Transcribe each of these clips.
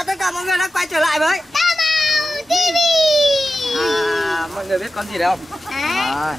chào tất cả mọi người đã quay trở lại với Tam Màu TV à, Mọi người biết con gì đấy không? Đấy. À,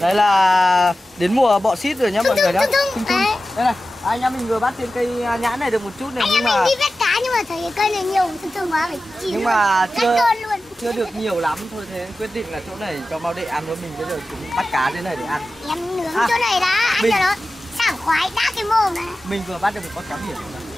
đây là đến mùa bọ xít rồi nhá mọi người nhá đấy. Đây này, anh em mình vừa bắt trên cây nhãn này được một chút này Anh nhưng em mà mình đi vét cá nhưng mà thấy cây này nhiều thường thường quá phải chịu nhưng mà chưa chưa được nhiều lắm thôi thế quyết định là chỗ này cho mau đệ ăn với mình bây giờ chúng bắt cá đến này để ăn Em nướng À, chỗ này đã Ăn mình- cho nó sảng khoái đã cái mồm này mình vừa bắt được một con cá biển rồi.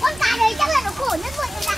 Con cá đấy chắc là nó khổ nhất mọi người lại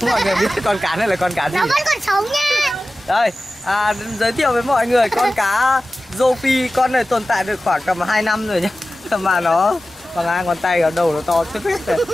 mọi người biết con cá này là con cá gì? Nó vẫn còn sống nha. Đây à, giới thiệu với mọi người con cá rô phi con này tồn tại được khoảng tầm 2 năm rồi nhá. Mà nó bằng hai ngón tay ở đầu nó to trước hết rồi.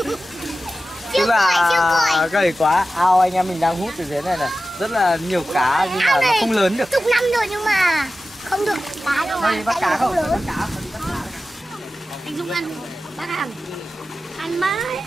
Tức là gầy quá. Ao anh em mình đang hút từ dưới này này. Rất là nhiều cá nhưng mà nó không lớn được. Chục năm rồi nhưng mà không được. Cá đâu đây bắt Tại cá vì không lớn. Bắt cá. Anh Dung ăn. Bác hàng Ăn mãi.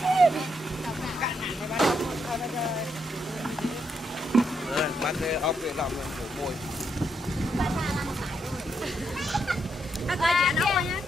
Bắt ốc để làm mồi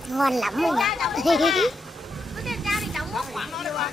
Ngon lắm rồi nhỉ?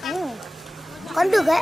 Ừ. Con đực ấy.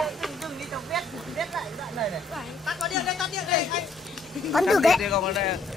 Con đực ấy.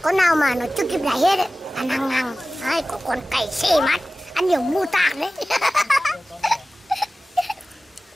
Con nào mà nó chưa kịp đẩy hết ấy. Ăn hằng hằng. Đấy, có con cày xê mắt Ăn nhiều mù tạc đấy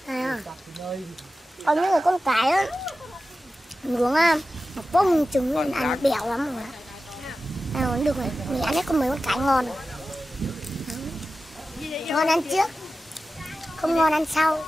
à. Có những cái con cái á. Nướng á Nó bông trứng lên ăn béo lắm rồi. À, con đực này Mình ăn hết có mấy con cái ngon Ngon ăn trước. Không ngon ăn sau.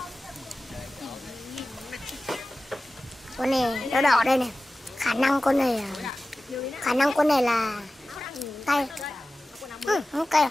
Con này đỏ đỏ đây này. Khả năng con này à, Khả năng con này là Tay. Ừ, cay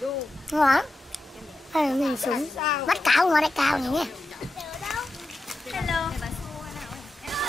Ngon. Hay là mình xuống. Bắt cá không ngon đấy cao nhỉ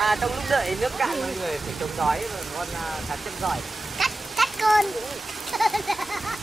à trong lúc đợi nước cạn mọi người phải chống đói rồi con à, cá chân giỏi. Cắt, cắt cơn.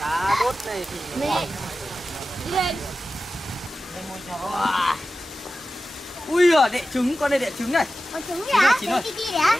Cá đốt này thì nó ngon. Lên. Ui giời đệ trứng con này đệ trứng này. Con trứng rồi, hả? chín rồi. á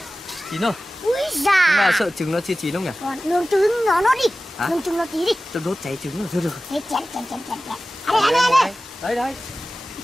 chín rồi Ui nhưng mà già sợ trứng nó chưa chín không nhỉ? Còn nướng trứng nó nó đi. Hả? Nướng trứng nó tí đi. Tôi đốt cháy trứng rồi thôi được. Thế chén chén chén chén chén. Đây đây đây đấy đấy.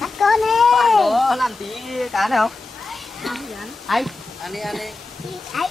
Cắt cơn đi. Bạn có làm tí cá này không anh ăn đi ăn đi. Đấy,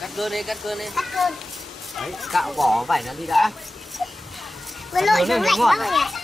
cắt cơ đi cắt cơ đi. Cắt cơn. Đấy cạo vỏ vải nó đi đã. Với lội này lạnh ngon quá này. rồi nhỉ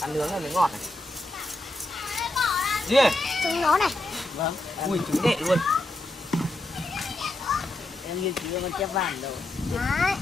ăn nướng là mới ngọt này. Gì? Trứng nó này. Vâng ui trứng đệ luôn. Em nghiên cứu con chép vàng đâu Đấy.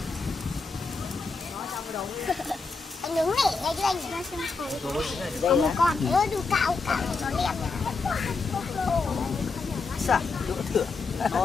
Anh nướng nẻ ngay chứ anh Có một con. Nữa đừng cạo cạo nó đẹp thửa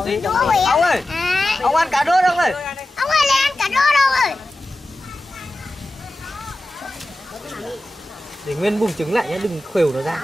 đi Đỗ rồi em ông ơi. À, ông ăn cá đốt ông ơi Ông ơi lên ăn cả đô đâu rồi? Để nguyên bùng trứng lại nhé đừng khuều nó ra.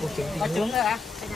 Bùng trứng thì nướng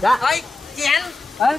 dạ. Ơi chén ấy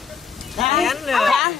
chén chén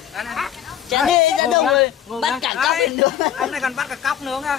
chén đi ra đồng rồi. Bắt cả cóc lên nữa Hôm nay còn bắt cả cóc nướng ha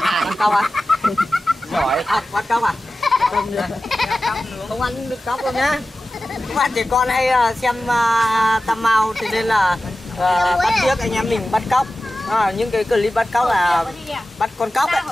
Ăn cóc à? Giỏi. À, bắt cóc à? Không được. Không ăn được cóc đâu nhá Các bạn trẻ con hay uh, xem uh, Tam Mao Thế nên là uh, bắt tiếc anh em mình bắt cóc. À, Những cái clip bắt cóc là bắt con cóc ấy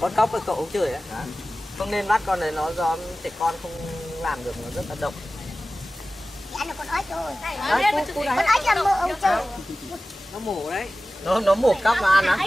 Con cóc ở cậu trời ấy Không nên bắt con này nó do trẻ con không làm được nó rất là độc. Thì ăn được con ếch rồi. Con ếch là mơ ông trời nó mổ đấy. Nó, nó mổ cóc mà ăn á.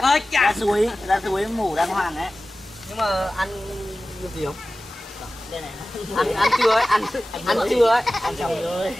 Ơi chả suối ra suối mổ đàng hoàng đấy. Nhưng mà ăn được gì không? Đây này Ăn, ăn chưa ấy, ăn, ăn chưa ấy? Ăn xong rồi.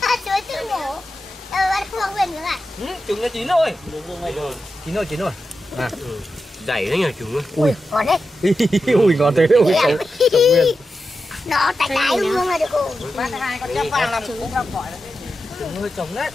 À, chuối tự nổ Ờ, ăn không quên nữa à Ừ, trứng nó chín rồi. Đúng rồi mày. Rồi. Chín rồi chín rồi. À. dày đấy nhỉ chúng ui. Còn đấy. Ui ngon thế. Ui nguyên. Nó tại cái luôn rồi được rồi. Bác hai con chép vàng làm cũng không gọi trứng hơi trống đấy.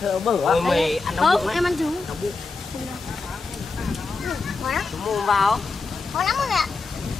Thợ bở Ôi, mày ăn bụng em ăn trứng. Bụng. Ừ, ngon lắm. Chúng mua vào. Ngon lắm rồi ạ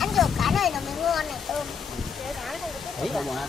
Ăn kiểu cá này nó mới ngon này tôm. Đấy bỏ ra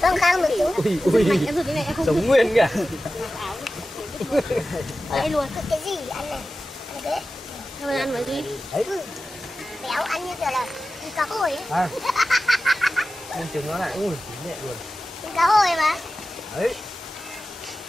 Tôm khang được trứng ui ui. Em thử cái này em không sống nguyên kìa. Đây luôn. Cái gì ăn này? Ăn cái Thôi ăn với gì? đấy béo ăn như kiểu là cá hồi ấy. à. Nhân trứng nó lại. Ui nhẹ luôn. Cá hồi mà. Đấy.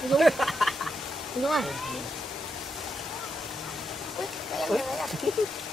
Đúng Đúng rồi Ui.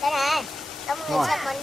đây này. Muốn Ngon. cho mình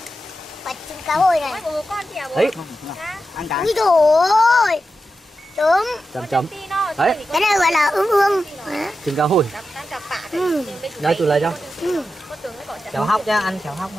bạch trứng cá hồi này. Đấy ăn cá ui rồi chấm chấm. chấm đấy. cái này gọi là ương ương. trứng cá hồi. Ừ. đây tôi lấy cho. Ừ. chảo hóc nha ăn chảo hóc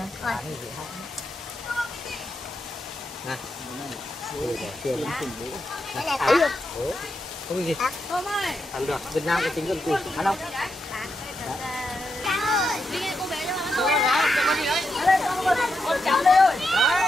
cái này phải được không có gì? Ăn được. Việt Nam có tính gần củ ăn không Hỏi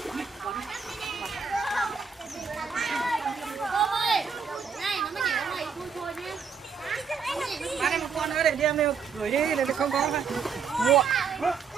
đem đi gửi đi để không có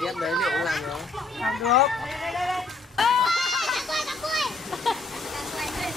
tiếp đấy liệu làm được không làm được.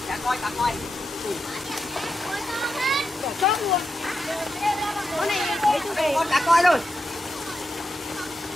Cá coi cá coi con cá coi rồi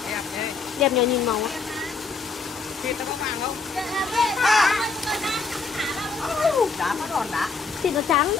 đẹp thế Đẹp nhờ nhìn màu á. thịt nó có vàng không? Đá có đòn đá Thịt nó trắng.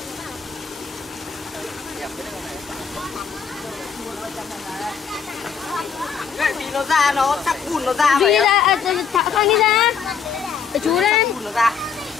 Vậy thì nó ra nó chắc bùn nó ra Duy vậy ra, à, thả thằng đi ra. Để chú đây. bùn nó ra.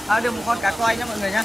Đó được một con cá coi nha mọi người nhá.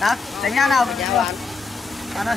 Đó đánh nhau nào. Bạn ơi.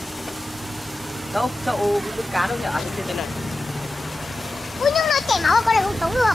Đâu chậu đựng cá đâu nhỉ? À trên này. Ui nhưng nó chảy máu con này không sống được.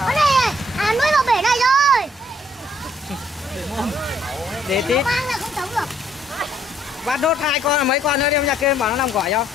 Con này à nuôi vào bể này rồi để tí mang là không sống được. Bắt đốt hai con là mấy con nữa đem nhà kia bảo nó làm quả cho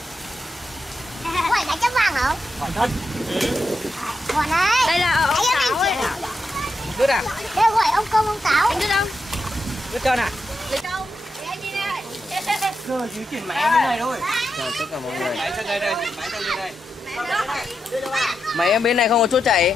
Quẩy đánh chấm vàng thân Quả này. Đây là ở ông Anh em cáo mình ấy. chỉ đứt à Đây gọi ông công ông cáo Anh biết không? đứt chân à? Lấy đâu? cơ chỉ chuyển máy bên này thôi. Chào tất cả mọi người. Máy sang đây đây máy sang đây đây. Máy em bên này không có chỗ chảy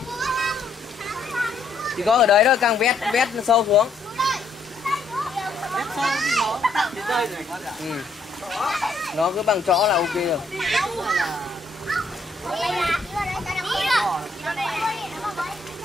chỉ có ở đấy thôi càng vét vét sâu xuống. Biết sâu thì nó tặng đến đây rồi con ạ. Ừ. nó cứ bằng chõ là ok rồi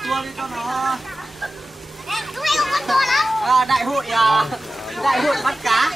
tua đi cho nó à, đại hội à, đại hội bắt cá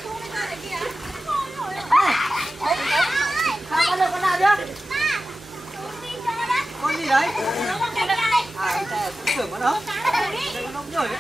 con được con nào chưa con gì đấy à tưởng ông rồi đấy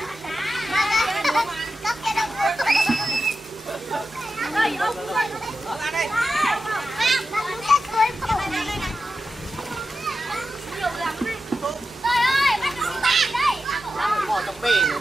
bỏ trong bể này này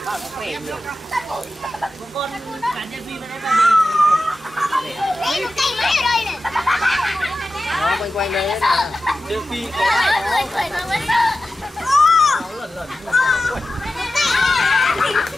bỏ trong bể được con cả nhân viên nó vào nó quanh quanh đấy là bể phi có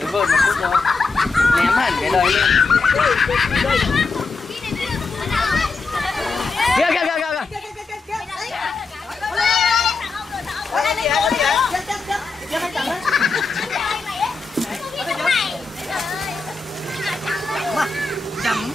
Đúng rồi, một phút nữa. Ném hẳn cái đấy lên. Kìa, kìa, kìa, kìa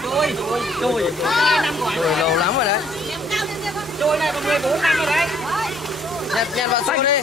Trôi, trôi, trôi Trôi lâu lắm rồi đấy. Trôi này còn 14 năm rồi đấy. Nhặt, nhặt vào sau đi.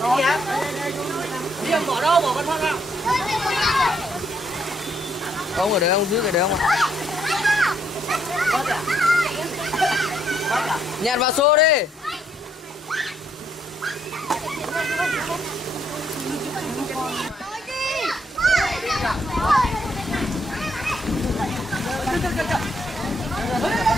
Rồi hả? Đi ông bỏ đâu, bỏ con phân đâu Ông ở đấy ông giữ cái đấy không ạ? Nhặt vào xô đi.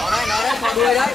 Nó đây, nó đây, thò đuôi đấy.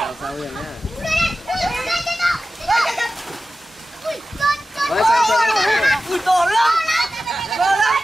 Sao sao liền nhá. Đấy, sang cho nó thấy rồi. Ui to lắm To lắm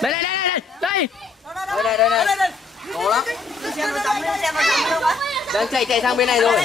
Đây đây đây đây đây. Đây này, đây này. To lắm. Xem nó tắm lên, xem nó tắm đâu á Đang chạy chạy sang bên này rồi.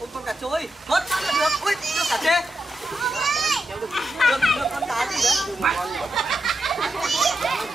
Một con cá trôi Mất là được Ui, được cả chê Được, được con cá gì đấy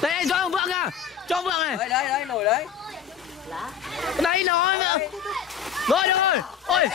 Đây đây cho ông vượng à. Cho ông vượng này. Đấy, đấy, nổi đấy. Đây nó. Rồi được rồi. Ôi.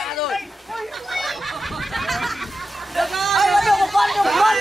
Được rồi được một con, được một con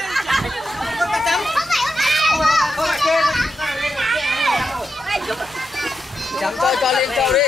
Con cá chấm chẳng cho cho lên trâu đi.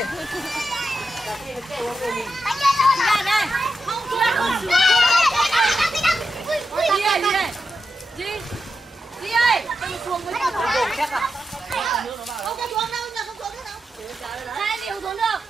Sang đi không xuống được.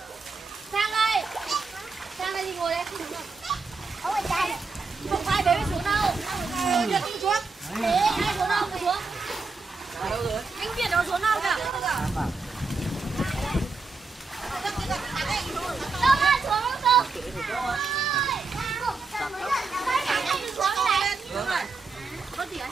Sang đây. Sang đây thì ngồi đây không xuống được. Không phải bế xuống đâu. Được không xuống. để ai xuống đâu không xuống. Anh Việt nó xuống đâu kìa. Đâu ra xuống không đâu. Xuống này. Có gì ấy?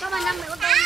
Các bạn năm mày có tên.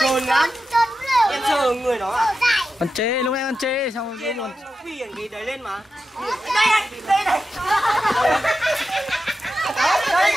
Trồn lắm Em sờ người nó à Con chê lúc nãy con chê xong rồi luôn. phi cái đấy lên mà Đây này, đây này Đây, đây, đây,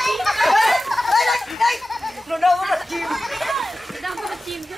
đây, đây Nó đâu có vật chim Đâu có chim chứ.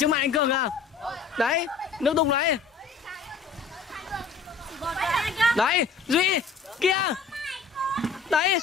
Trước mặt anh Cường à. Đấy, nước đục đấy. Đấy, Duy, kia. Đấy.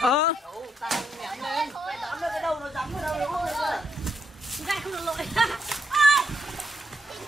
Ờ. Cái đầu nó dám ở đâu đúng không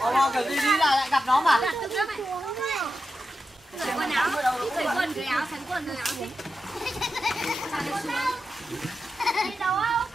Ờ, kiểu gì đi là lại gặp nó mà Đặt tức lắm mày. Cởi quần áo, cởi quần, cởi áo, sắn quần, cởi áo. Đi đâu không?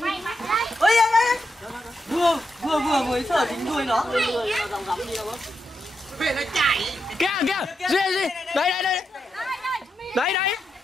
Mày mày đây. Ôi, đây, đây, đây Vừa, vừa, vừa mới sở chính đuôi nó Kia kia. Duy Duy. Đấy đấy đấy. Đấy đấy. Ôm thẳng cái cho đấy. Cô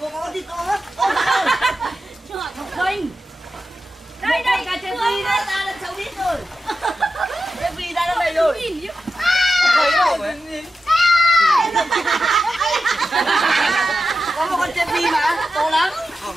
có con thịt to lắm Đây đây, cả chân đi đây. ra là cháu biết rồi. Em vì ra đây rồi? Có một con chê phi mà, to lắm.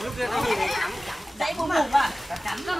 Lúc kia nó nhìn thấy trắng Dãy bụng bụng à đây đây đây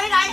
đây đây đây đây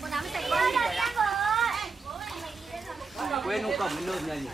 Quần áo mới sạch quần. Quên này nhỉ?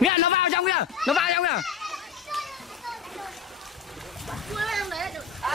Nghĩa nó vào trong kìa. Nó vào trong kìa.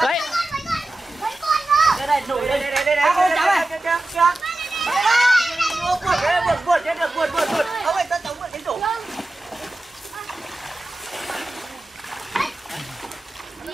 Đấy. đây đây nổi đây đây đây đây đây con cháu này đây, đây, đây, Ô, buột cái buột buột cái được buột buột buột ông ơi ta chống buột cái chỗ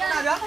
nào đó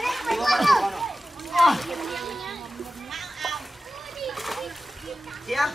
chị em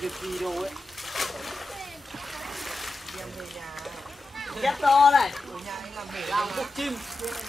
Cái kỳ đồ ấy. chép to này làm cục chim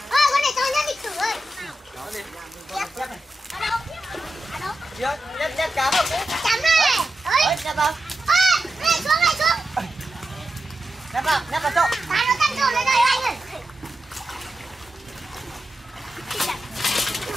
ơi con này to nhất lịch sử ơi đó đi chép này ở đâu ở đâu chép chép chép cá vào chấm này ơi đấy chép vào ơi này xuống này xuống chép vào chép vào chỗ Thả nó cắn trộn lên đây anh ơi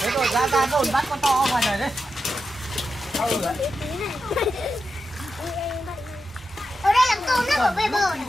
thế rồi ra ra rồi bắt con to ngoài này đấy. Ở đây làm tôm lắm ở bên bờ này.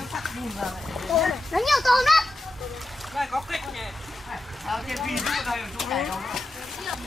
Tôm này nó nhiều tôm lắm. Này có kích nhỉ?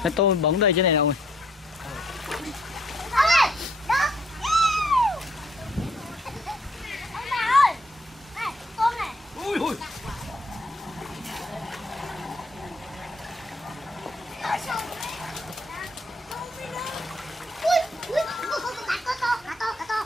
Cái tôi bóng đây trên này đâu rồi ông ơi đó ông bà ơi này tôm này ui ui ui ui ui cá to to cá to cá to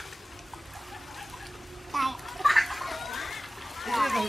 đây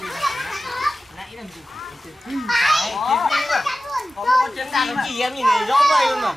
nãy làm gì Ai? Có. Cắn luôn, cắn luôn. có con chân đàn chỉ em nhìn thấy rõ đây luôn mà.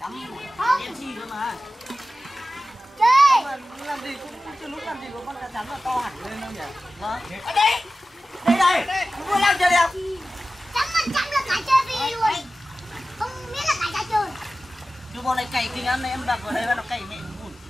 Chấm Không. em chi cơ mà. Chơi. mà làm gì cũng chưa lúc làm gì có con cá chấm là to hẳn lên đâu nhỉ? Vâng ở đây. Đây đây. Đúng rồi làm chưa đẹp Chấm phần trăm là cá chơi vì luôn. Không biết là cá chơi chơi. chứ bọn này cày kinh ăn này em đặt vào đây nó cày mẹ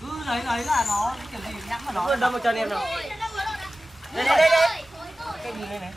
cứ lấy lấy là nó kiểu gì nhắc vào nó. Đâu mà chân em đâu đây đây đây đây. Cái gì đây này?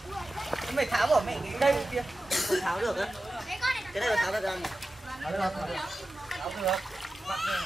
Mày tháo bỏ mẹ cái đây kia. Không tháo được á cái này là tháo được không tháo được tháo được tháo được Vặn lên.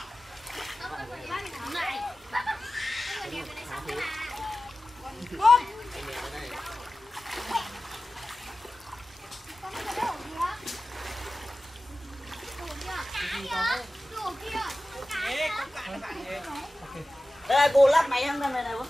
đây cô lắp máy em đây này này không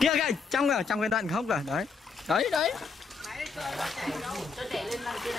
Kia kìa Trong kìa Trong cái đoạn khóc rồi, Đấy. Đấy đấy.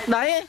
Đấy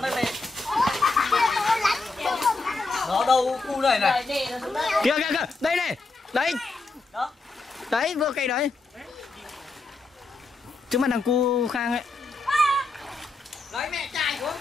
mày nó đâu khu này này. Kia kìa kìa Đây này Đấy Đấy vừa cây đấy. Chứ mà thằng cu khang ấy. Lấy mẹ chài xuống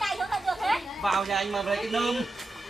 Chạy xuống là được thế. Vào nhà anh mà lấy cái nơm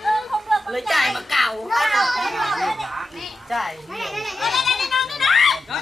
Ừ, lấy chài mà cào Nó đỏ, nó đỏ đây này. chài Đây này, đây này, Đây, đây đây, này. đây,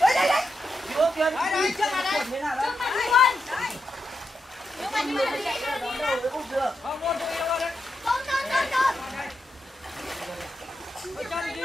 đây, đây, đây. Chưa kìa, đi trước này đây. Thế nào đó? Nhưng mà như vậy thì Đó đâu, cái út chưa? Không, con tôi đi đâu đây? Tôm, tôm, tôm, tôm. Ôi, chân đi.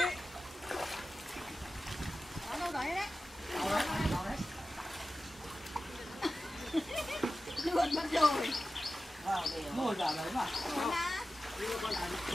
Vào để ngồi cả đấy mà.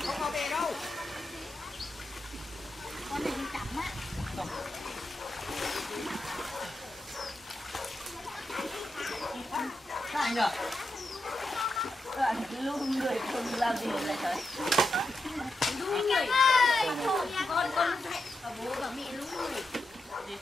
Không vào bể đâu. Sao anh nhỉ? Bạn lúc người không làm gì lại trời. con con và bố và mẹ lũ người. Đây,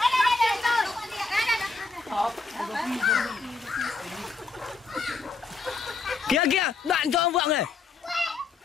đây, đây, đây, rồi. Đây, đây, đây. Không. Kia kia Đoạn cho ông Vượng này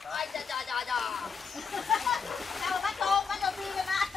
Ôi, trời, trời, trời, trời. Sao bắt tôm, bắt đầu phi với bạn.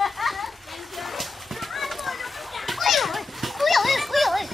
Ui dồi, ui dồi, ui dồi.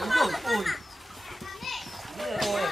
Đúng rồi, ôi.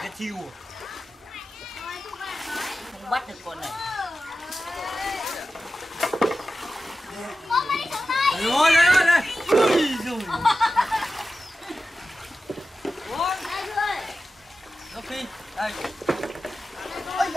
Cái chiêu. Không bắt được con này. Ôi, lên lên lên Ui. Ôi, Đây, Duy. nó phi. Đây.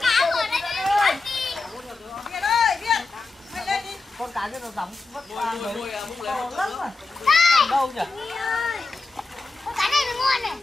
Cá ở đây đi, lên đi. Con cá cho nó giống vất vả rồi. Lắm rồi. Đây. Đâu nhỉ? Con cá này mới ngon này.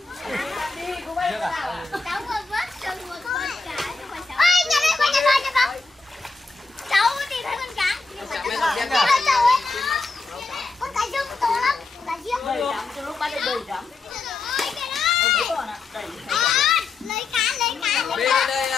Chưa. Cháu vừa vớt cho một con cá nhưng mà cháu. Ôi, nhà đây, quay nhà coi, nhà. Cháu tìm thấy con cá. Tìm thấy cháu. Con cá dương to lắm. Cá dương. Lúc bắt được đầy lắm lấy cá lấy cá lấy cá đây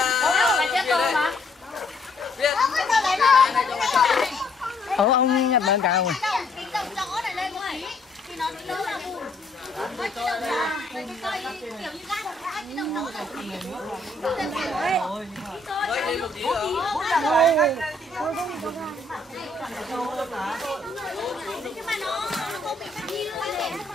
Ủa, ông nhập bạn cao rồi. Cái dòng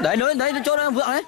đấy đấy đấy, chỗ đó vượng đấy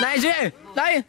này, duy, đây.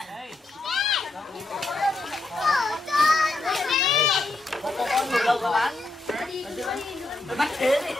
bắt thế đi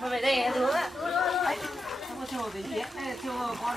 mà phải đây thứ á không có chờ cái gì hết con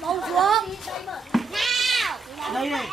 Bông xuống. Nào. đây này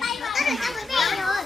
Tay mà có thể tăng cái gì rồi.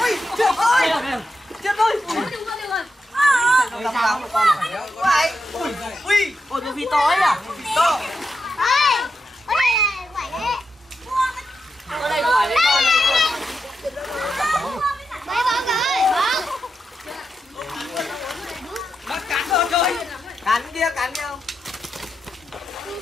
ui trời ơi chết rồi tao tao con vậy ui ui ôi cái phi to ấy à phi to Ê, cái này là quả đấy. ở đây gọi đấy con này Mấy bóng rồi, bóng. bắt cắn rồi rồi cắn kia cắn nhau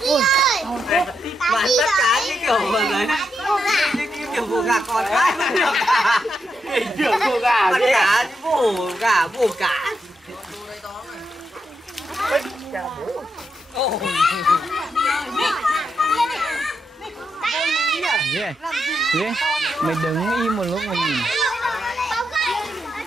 Đi ơi. bạn tất cả như kiểu vừa đấy. như như kiểu vụ gà con cái kiểu vụ gà tất cả như vụ gà vụ cả. Ôi, duy duy mày đứng im một lúc mà nhìn Bóng ơi,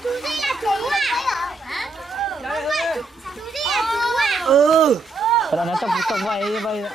chú Di là chú à? Bóng ơi, chú Di là chú à? ừ Thật nó vậy vậy.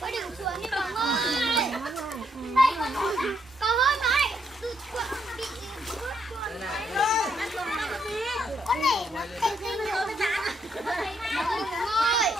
Có đường xuống đi bóng ơi Có hơn nói Con này nó thành kinh nhiều Ôi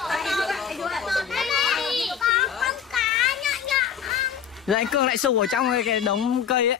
Con rồi anh Cương lại sâu ở trong cái, cái đống cây ấy.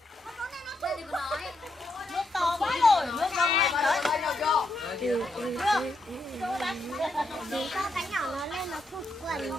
Vì nhỏ nó lên nó thụt quần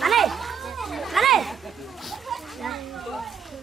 Ăn đi. Ăn đi.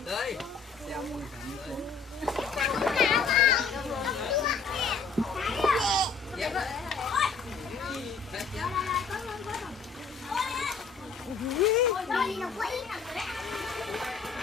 đây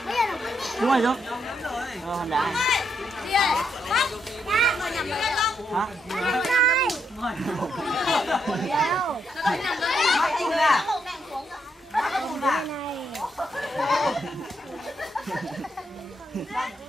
Bây giờ nó có nhẹ đúng rồi đúng ờ hòn đá Đi ơi. Bắt. Ra ngồi nhầm lên không? hả đây Đâu? Nó đợi nằm đấy. bắt cùng à bắt cùng à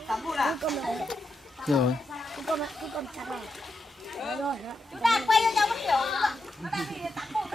tắm luôn à rồi Chúng ta quay cho nhau một kiểu. Nó đang bị tắm một.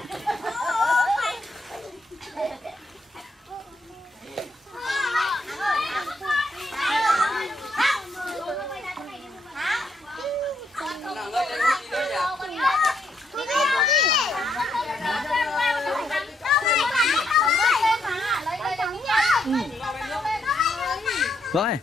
Rồi.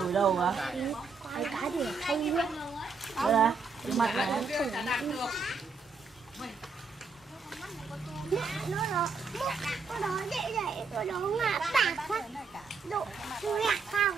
Lùi đâu hả? Cái cá thì không nước đây là mặt này nó nó nó đó dậy dậy nó đó ngã tạt phát độ nhạc cao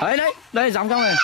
đấy đấy đây. dòng trong này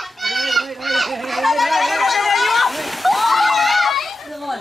được rồi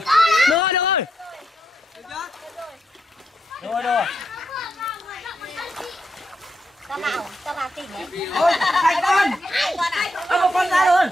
được rồi được rồi được rồi rồi cho nào cho vào tỉnh đấy ôi hai con Ơ, một con ra luôn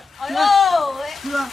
chưa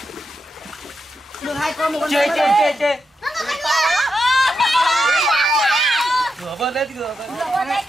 được hai con một con chê chê chê chê ngửa vươn lên ngửa vươn ra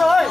rồi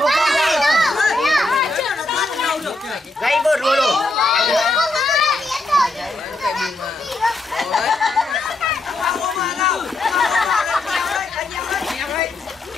một con ra rồi gây vượt rồi rồi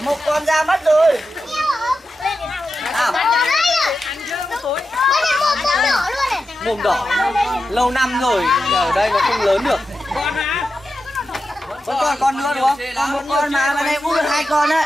một con ra mất rồi. Nào. Mồm đỏ lâu năm rồi ở đây nó không lớn được. Vẫn còn con nữa đúng không? Còn một con mà mà này cũng được hai con đấy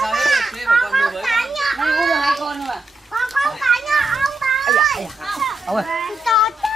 sao hết được, con này hai con. Thôi mà Con con cá nhỏ ông ba ơi. ông ơi. Trò chơi.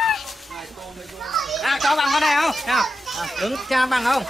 đứng cha bằng không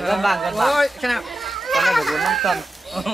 gần bằng gần bằng. Ôi xem nào? Con này phải bốn năm cân.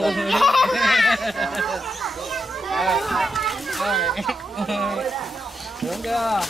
Đúng chưa?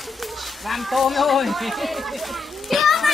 Làm tôm thôi.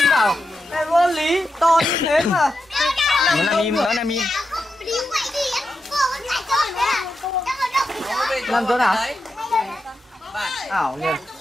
Bảo cái vô lý to như thế mà. Nó làm im nó làm im. làm chỗ nào? Ảo nhỉ